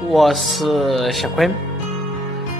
我是小坤。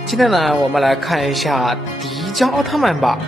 今天呢，我们来看一下迪迦奥特曼吧。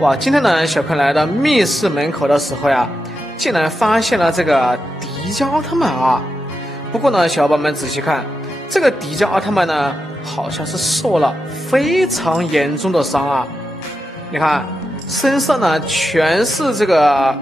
哇，今天呢，小坤来到密室门口的时候呀，竟然发现了这个迪迦奥特曼啊。不过呢，小伙伴们仔细看，这个迪迦奥特曼呢，好像是受了非常严重的伤啊。你看，身上呢全是这个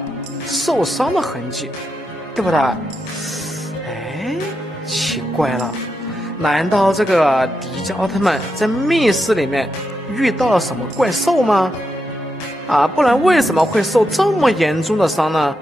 受伤的痕迹，对不对？哎奇怪了，难道这个迪迦奥特曼在密室里面遇到了什么怪兽吗？啊，不然为什么会受这么严重的伤呢？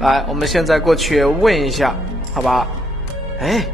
来，我们现在过去问一下，好吧？哎，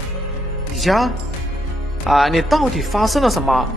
迪迦，啊，你到底发生了什么？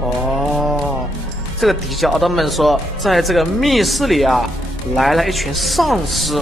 哦，这个迪迦奥特曼说，在这个密室里啊。来了一群丧尸，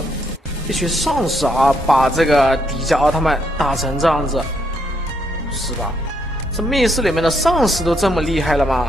一群丧尸啊，把这个迪迦奥特曼打成这样子，是吧？这密室里面的丧尸都这么厉害了吗？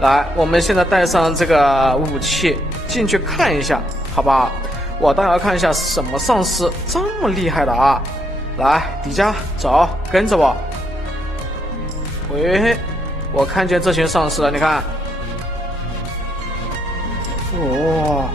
来，我们现在带上这个武器进去看一下，好不好？我倒要看一下什么丧尸这么厉害的啊！来，迪迦，走，跟着我。喂，我看见这群丧尸了，你看，哇！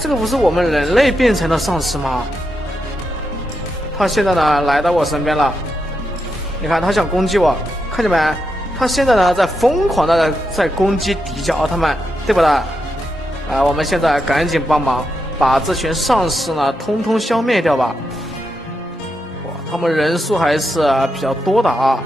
这个不是我们人类变成的丧尸吗？他现在呢来到我身边了，你看他想攻击我，看见没？他现在呢在疯狂的在攻击迪迦奥特曼，对不对？啊，我们现在赶紧帮忙把这群丧尸呢通通消灭掉吧！哇，他们人数还是比较多的啊！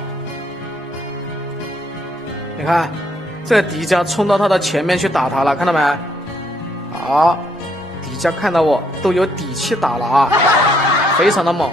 你看，这迪迦冲到他的前面去打他了，看到没？好。迪迦看到我都有底气打了啊，非常的猛。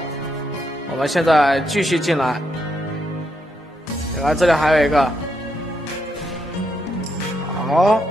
我们现在继续进来，你看这里还有一个，好，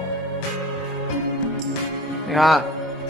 你看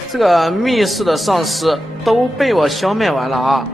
这个密室的丧尸都被我消灭完了啊。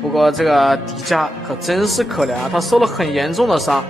不过这个迪迦可真是可怜啊，他受了很严重的伤。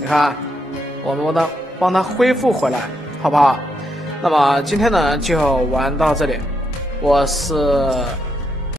你看，我们帮他帮他恢复回来，好不好？那么今天呢就玩到这里，我是